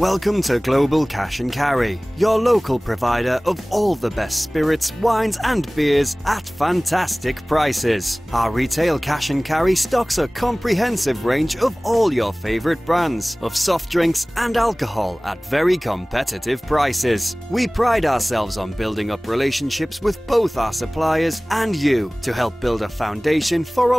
Welcome to Global Cash and Carry, your local provider of all the best spirits, wines, and beers at fantastic prices. Our retail cash and carry stocks a comprehensive range of all your favourite brands of soft drinks and alcohol at very competitive prices. We pride ourselves on building up relationships with both our suppliers and you to help build a foundation for a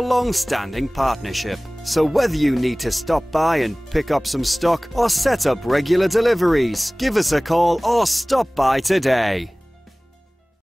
long standing partnership. So, whether you need to stop by and pick up some stock or set up regular deliveries, give us a call or stop by today.